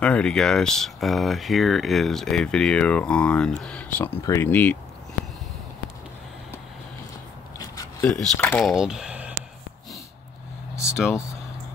Alrighty guys, uh, here is a video on something pretty neat. It is called Stealth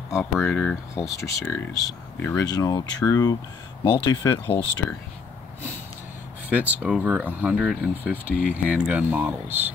Operator Holster Series. The original true multi-fit holster. Fits over 150 handgun models.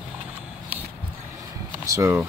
So,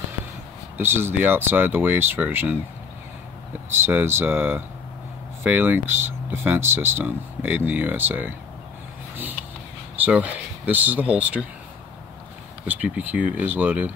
this is the outside the waist version. It says uh, Phalanx Defense System, made in the USA. So, this is the holster. This PPQ is loaded.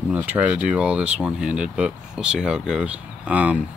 I'm going to try to do all this one-handed, but we'll see how it goes. Um,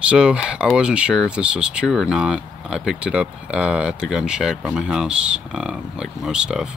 so, I wasn't sure if this was true or not. I picked it up uh, at the gun shack by my house, um, like most stuff.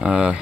Uh,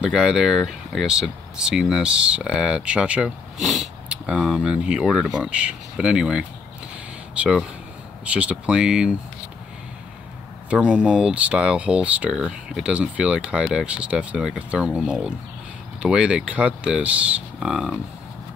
the guy there, I guess, had seen this at SHOT Show um, and he ordered a bunch. But anyway, so it's just a plain thermal mold style holster. It doesn't feel like Kydex, it's definitely like a thermal mold. But the way they cut this um,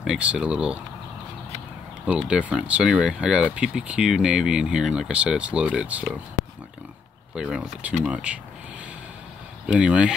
makes it a little little different. So anyway, I got a PPQ Navy in here, and like I said, it's loaded, so I'm not gonna play around with it too much. But anyway,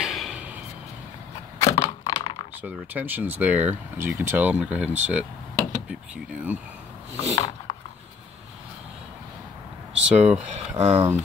so the retention's there, as you can tell. I'm gonna go ahead and sit PPQ down. So, um,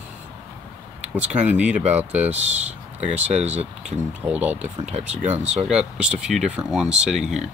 what's kind of neat about this, like I said, is it can hold all different types of guns. So I got just a few different ones sitting here.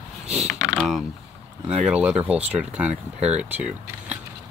Um, and I got a leather holster to kind of compare it to.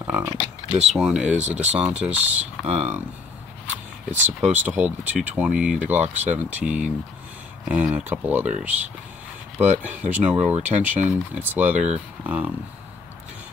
Um, this one is a DeSantis. Um, it's supposed to hold the 220, the Glock 17, and a couple others but there's no real retention. It's leather. Um,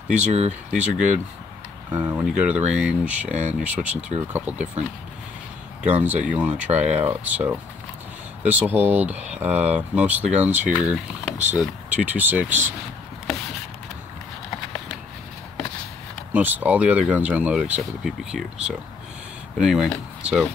these are these are good uh, when you go to the range and you're switching through a couple different guns that you want to try out. So this will hold uh, most of the guns here. It's a 226. Most all the other guns are unloaded except for the PPQ. So, but anyway, so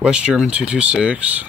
West German 226.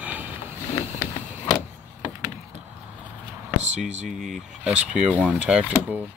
CZ SP01 Tactical.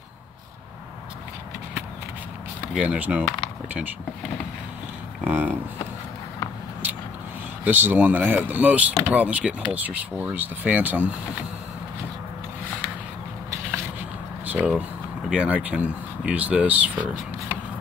Again, there's no retention. Um, this is the one that I have the most problems getting holsters for is the Phantom. So again, I can use this for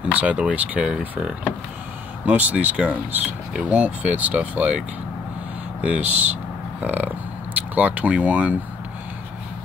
inside the waist carry for most of these guns. It won't fit stuff like this uh, Glock 21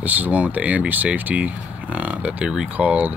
this is the one with the ambi safety uh, that they recalled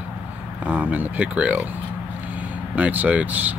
um, and the pic rail. Night sights.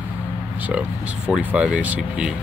So it's 45 ACP.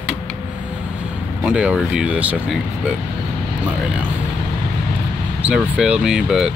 One day I'll review this, I think, but not right now. It's never failed me, but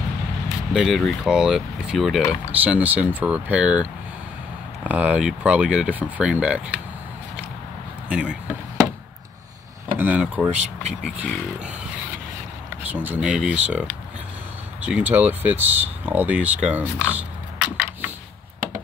they did recall it. If you were to send this in for repair, uh, you'd probably get a different frame back. Anyway. And then, of course, PPQ. This one's a Navy, so so you can tell it fits all these guns.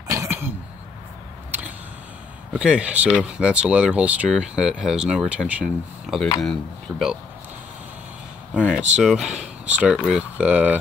okay, so that's a leather holster that has no retention other than your belt. Alright, so start with uh,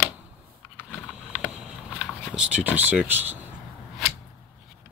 this 226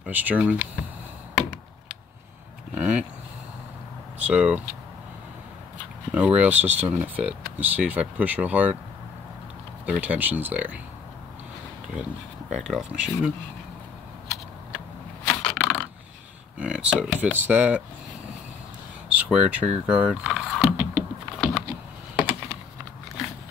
West German. Alright, so no rail system and it fit. Let's see if I push real hard the retention's there. Go ahead and back it off my shoe. Alright, so it fits that. Square trigger guard.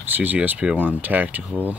CZ SP01 Tactical.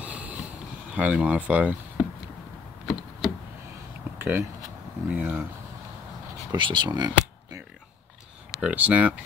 Highly modified. Okay, let me uh, push this one in. There we go. Heard it snap.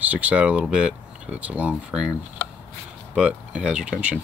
Sticks out a little bit because it's a long frame but it has retention.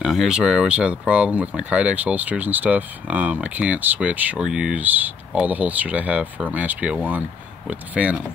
Now here's where I always have the problem with my Kydex holsters and stuff. Um, I can't switch or use all the holsters I have from SP01 with the Phantom.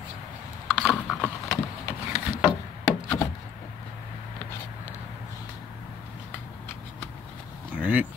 Alright,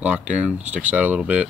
locked in, sticks out a little bit.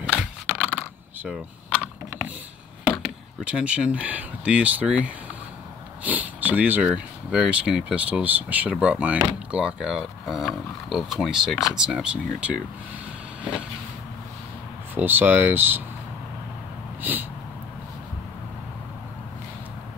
Okay. So retention with these three So these are very skinny pistols. I should have brought my Glock out. Um, little 26 that snaps in here too. Full size.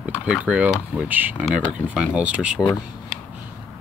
With the pic rail, which I never can find holsters for.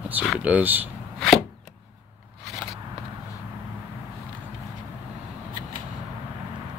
Let's see if it does.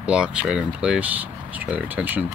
Locks right in place. Let's try the retention.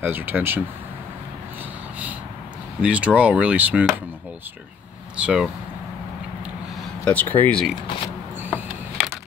Has retention. And these draw really smooth from the holster. So that's crazy.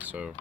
So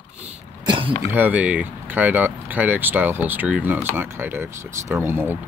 you have a Kydex style holster, even though it's not Kydex, it's thermal mold.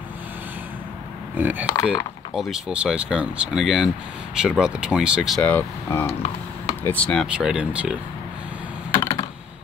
And it fit all these full size guns. And again, should have brought the 26 out. Um, it snaps right into.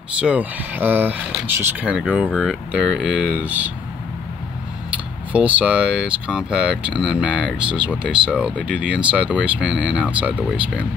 So, uh, let's just kind of go over it. There is full size, compact, and then mags is what they sell. They do the inside the waistband and outside the waistband.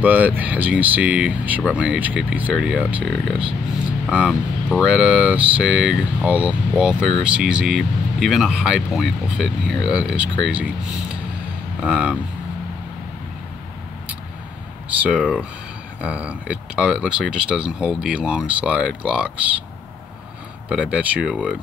But as you can see, I should brought my HK P30 out too, I guess. Um, Beretta, SIG, all the Walther, CZ, even a Hi-Point will fit in here. That is crazy. Um, so uh, it, uh, it looks like it just doesn't hold the long slide Glocks, but I bet you it would.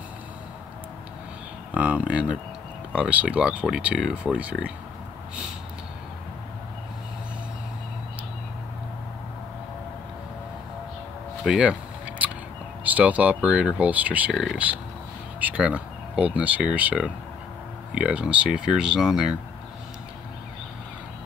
Um, and the obviously Glock 42, 43. But yeah, Stealth Operator Holster Series. Just kind of holding this here so you guys want to see if yours is on there.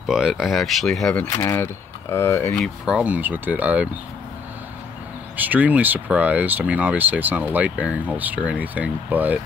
But I actually haven't had uh, any problems with it. I'm extremely surprised. I mean, obviously it's not a light bearing holster or anything, but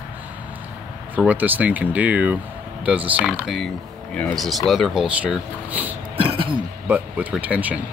for what this thing can do, does the same thing, you know, as this leather holster, but with retention.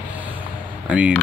I mean,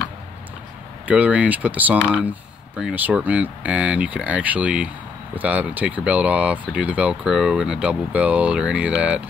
go to the range, put this on, bring an assortment, and you can actually, without having to take your belt off or do the Velcro in a double belt or any of that,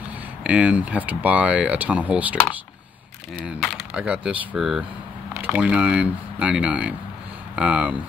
and have to buy a ton of holsters and I got this for $29.99. Um,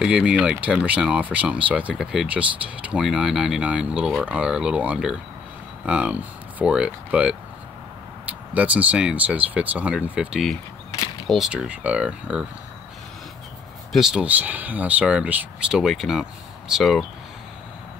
they gave me like 10% off or something, so I think I paid just $29.99, little or, or a little under um, for it. But that's insane. It says fits 150 holsters uh, or pistols. Uh, sorry, I'm just still waking up. So,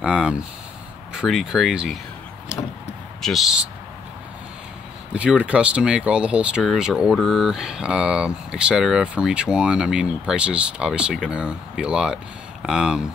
um, pretty crazy. Just if you were to custom make all the holsters or order um, etc from each one I mean price is obviously gonna be a lot. Um,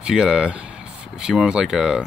if you got a if you went with like a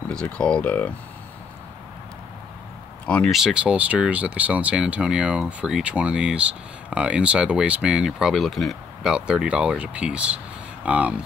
what is it called uh, on your six holsters that they sell in San Antonio for each one of these uh, inside the waistband you're probably looking at about $30 a piece. Um,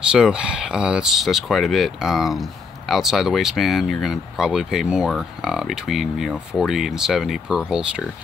so uh, that's that's quite a bit. Um, outside the waistband, you're going to probably pay more, uh, between you know 40 and 70 per holster.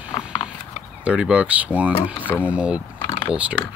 30 bucks one thermal mold holster.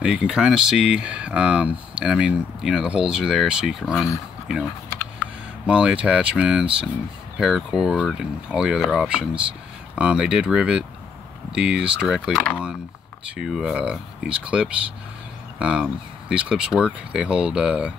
Now you can kind of see, um, and I mean, you know, the holes are there, so you can run, you know, MOLLE attachments and paracord and all the other options. Um, they did rivet these directly on to uh, these clips. Um, these clips work. They hold uh,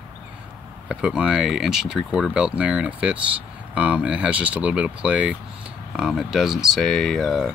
I put my inch and three quarter belt in there and it fits um, and it has just a little bit of play. Um, it doesn't say uh,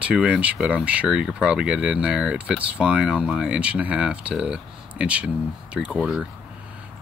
two inch but I'm sure you could probably get it in there. It fits fine on my inch and a half to inch and three quarter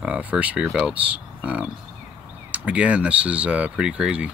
uh, FirstSpear belts. Um, again this is uh, pretty crazy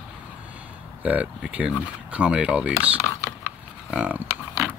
that it can accommodate all these. Um,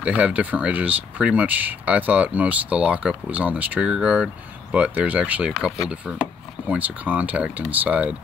they have different ridges pretty much I thought most of the lockup was on this trigger guard but there's actually a couple different points of contact inside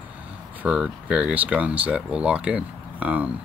for various guns that will lock in. Um,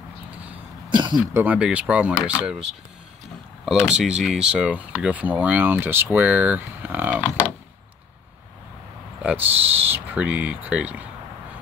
but my biggest problem, like I said, was I love CZ, so to go from a round to square, um, that's pretty crazy.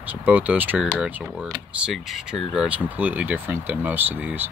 So both those trigger guards will work. SIG trigger guard is completely different than most of these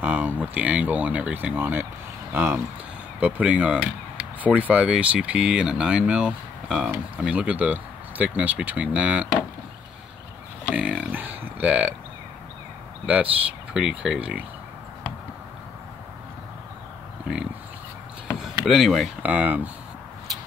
um, with the angle and everything on it. Um, but putting a 45 ACP and a 9 mil. Um, I mean, look at the thickness between that and that. That's pretty crazy. I mean, But anyway, um,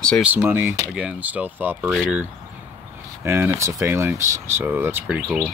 save some money. Again, stealth operator, and it's a phalanx, so that's pretty cool.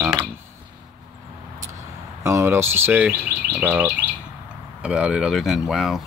Um, I don't know what else to say about about it other than wow.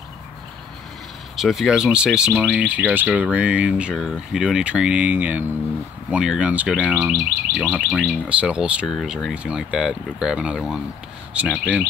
So if you guys want to save some money, if you guys go to the range or you do any training and one of your guns go down, you don't have to bring a set of holsters or anything like that. You go grab another one, snap it in.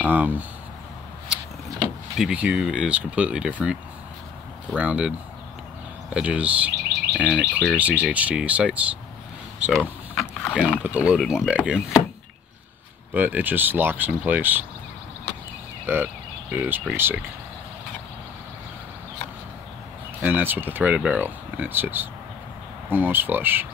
Um, PPQ is completely different, The rounded edges, and it clears these HD sights. So again, I'll put the loaded one back in, but it just locks in place. That is pretty sick. And that's with the threaded barrel and it sits almost flush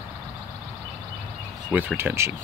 with retention.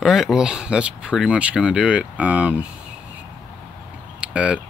All right well that's pretty much gonna do it. Um, at,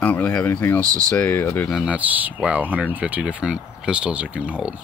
I don't really have anything else to say other than that's wow 150 different pistols it can hold.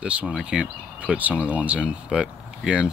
This one I can't put some of the ones in. But again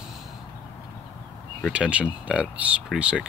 retention that's pretty sick.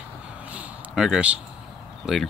Alright guys. Later